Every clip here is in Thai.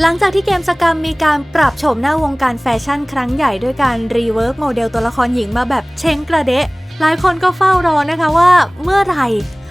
หลังจากที่เกมสกรรมมีการปรับโฉมหน้าวงการแฟชั่นครั้งใหญ่ด้วยการรีเวิร์กโมเดลตัวละครหญิงมาแบบเชงกระเดะ หลายคนก็เฝ้ารอนะคะว่าเมื่อไหร่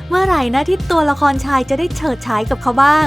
เมื่อไหร่นะที่ตัวละครชายจะได้เฉิดฉายกับเขาบ้าง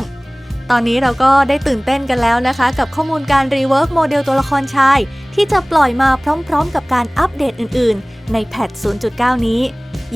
ตอนนี้เราก็ได้ตื่นเต้นกันแล้วนะคะ กับข้อมูลการรีเวิร์กโมเดลตัวละครชาย ที่จะปล่อยมาพร้อมๆ กับการอัปเดตอื่น ๆ ในแพท0.9 นี้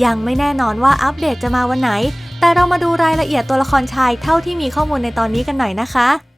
ยังไม่แน่นอนว่าอัปเดตจะมาวันไหน แต่เรามาดูรายละเอียดตัวละครชายเท่าที่มีข้อมูลในตอนนี้กันหน่อยนะคะ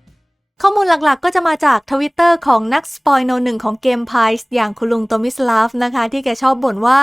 ข้อมูลหลักๆ ก็จะมาจากทวิตเตอร์ของนักสปอยโนหนึ่งของเกมพายส์อย่างคุณลุงโตมิสลาฟนะคะ ที่แกชอบบ่นว่า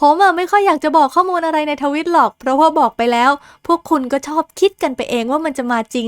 ผมอะไม่ค่อยอยากจะบอกข้อมูลอะไรในทวิตหรอก เพราะว่าบอกไปแล้ว พวกคุณก็ชอบคิดกันไปเองว่ามันจะมาจริง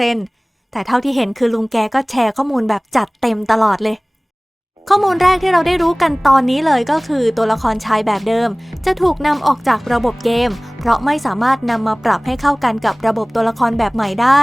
100%แต่เท่าที่เห็นคือลุงแกก็แชร์ข้อมูลแบบจัดเต็มตลอดเลยข้อมูลแรกที่เราได้รู้กันตอนนี้เลยก็คือตัวละครชายแบบเดิม จะถูกนำออกจากระบบเกม เพราะไม่สามารถนำมาปรับให้เข้ากันกับระบบตัวละครแบบใหม่ได้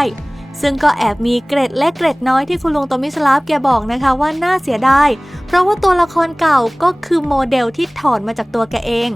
ซึ่งก็แอบมีเกร็ดและเกร็ดน้อยที่คุณลุงโตมิสลาฟแกบอกนะคะว่าน่าเสียดาย เพราะว่าตัวละครเก่าก็คือโมเดลที่ถอดมาจากตัวแกเอง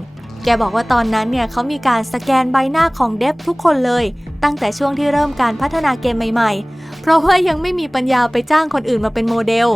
แกบอกว่าตอนนั้นเนี่ยเขามีการสแกนใบหน้าของเดฟทุกคนเลย ตั้งแต่ช่วงที่เริ่มการพัฒนาเกมใหม่ ๆ เพราะว่ายังไม่มีปัญญาไปจ้างคนอื่นมาเป็นโมเดล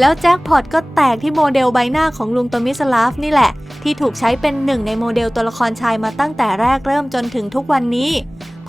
แล้วแจ็คพอตก็แตกที่โมเดลใบหน้าของลุงโตมิสลาฟนี่แหละ ที่ถูกใช้เป็นหนึ่งในโมเดลตัวละครชายมาตั้งแต่แรกเริ่มจนถึงทุกวันนี้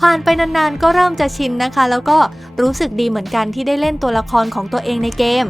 ผ่านไปนานๆ ก็เริ่มจะชินนะคะ แล้วก็รู้สึกดีเหมือนกันที่ได้เล่นตัวละครของตัวเองในเกม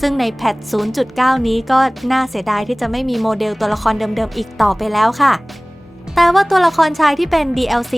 ซึ่งในแพท 0.9 นี้ก็น่าเสียดายที่จะไม่มีโมเดลตัวละครเดิมๆ อีกต่อไปแล้วค่ะ แต่ว่าตัวละครชายที่เป็น DLC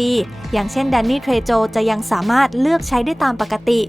อย่างเช่นแดนนี่เทรโจจะยังสามารถเลือกใช้ได้ตามปกติ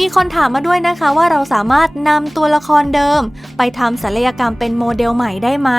มีคนถามมาด้วยนะคะว่าเราสามารถนำตัวละครเดิม ไปทำศัลยกรรมเป็นโมเดลใหม่ได้ไหม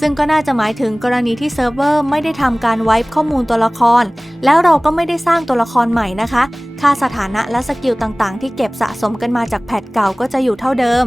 ซึ่งก็น่าจะหมายถึงกรณีที่เซิร์ฟเวอร์ไม่ได้ทำการไวป์ข้อมูลตัวละคร แล้วเราก็ไม่ได้สร้างตัวละครใหม่นะคะ ค่าสถานะและสกิลต่างๆ ที่เก็บสะสมกันมาจากแพทเก่าก็จะอยู่เท่าเดิม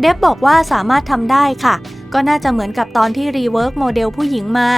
เดฟบอกว่าสามารถทำได้ค่ะ ก็น่าจะเหมือนกับตอนที่รีเวิร์กโมเดลผู้หญิงมา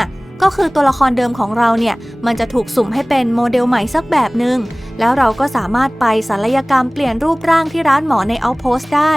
ก็คือตัวละครเดิมของเราเนี่ย มันจะถูกสุ่มให้เป็นโมเดลใหม่สักแบบหนึ่ง แล้วเราก็สามารถไปศัลยกรรมเปลี่ยนรูปร่างที่ร้านหมอในเอาโพสได้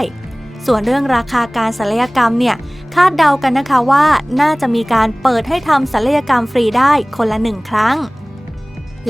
ส่วนเรื่องราคาการศัลยกรรมเนี่ยคาดเดากันนะคะว่าน่าจะมีการเปิดให้ทำศัลยกรรมฟรีได้คนละหนึ่งครั้ง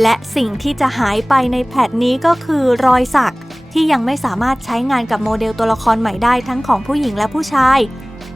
และสิ่งที่จะหายไปในแพทนี้ก็คือรอยสักที่ยังไม่สามารถใช้งานกับโมเดลตัวละครใหม่ได้ทั้งของผู้หญิงและผู้ชาย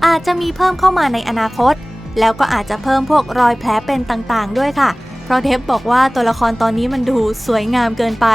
อาจจะมีเพิ่มเข้ามาในอนาคต แล้วก็อาจจะเพิ่มพวกรอยแผลเป็นต่างๆ ด้วยค่ะ เพราะเทปบอกว่าตัวละครตอนนี้มันดูสวยงามเกินไป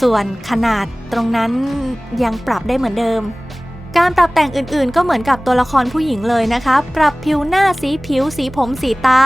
ส่วนขนาดตรงนั้นยังปรับได้เหมือนเดิม การปรับแต่งอื่นๆ ก็เหมือนกับตัวละครผู้หญิงเลยนะคะ ปรับผิวหน้าสีผิวสีผมสีตา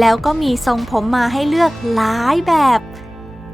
แล้วก็มีทรงผมมาให้เลือกหลายแบบ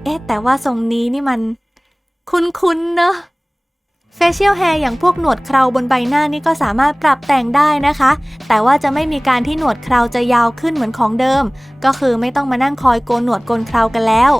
เอ๊ะแต่ว่าทรงนี้นี่มัน คุ้นๆเนอะ เฟเชียลแฮร์อย่างพวกหนวดเคราบนใบหน้านี่ก็สามารถปรับแต่งได้นะคะ แต่ว่าจะไม่มีการที่หนวดเคราจะยาวขึ้นเหมือนของเดิม ก็คือไม่ต้องมานั่งคอยโกนหนวดโกนเครากันแล้ว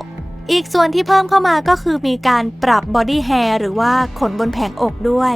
อีกส่วนที่เพิ่มเข้ามาก็คือมีการปรับบอดี้แฮร์หรือว่าขนบนแผงอกด้วย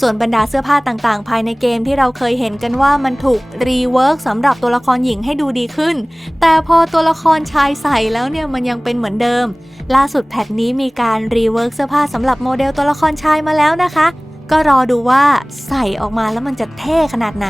ส่วนบรรดาเสื้อผ้าต่างๆ ภายในเกมที่เราเคยเห็นกันว่ามันถูกรีเวิร์กสำหรับตัวละครหญิงให้ดูดีขึ้น แต่พอตัวละครชายใส่แล้วเนี่ยมันยังเป็นเหมือนเดิม ล่าสุดแพทนี้มีการรีเวิร์กเสื้อผ้าสำหรับโมเดลตัวละครชายมาแล้วนะคะ ก็รอดูว่าใส่ออกมาแล้วมันจะเท่ขนาดไหน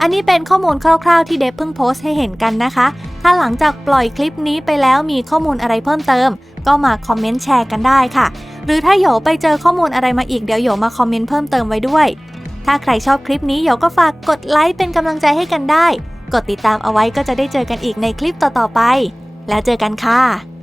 อันนี้เป็นข้อมูลคร่าวๆที่เดฟเพิ่งโพสต์ให้เห็นกันนะคะ ถ้าหลังจากปล่อยคลิปนี้ไปแล้วมีข้อมูลอะไรเพิ่มเติม ก็มาคอมเมนต์แชร์กันได้ค่ะ หรือถ้าโยไปเจอข้อมูลอะไรมาอีกเดี๋ยวโยมาคอมเมนต์เพิ่มเติมไว้ด้วย ถ้าใครชอบคลิปนี้โยก็ฝากกดไลค์เป็นกำลังใจให้กันได้ กดติดตามเอาไว้ก็จะได้เจอกันอีกในคลิปต่อๆไป แล้วเจอกันค่ะ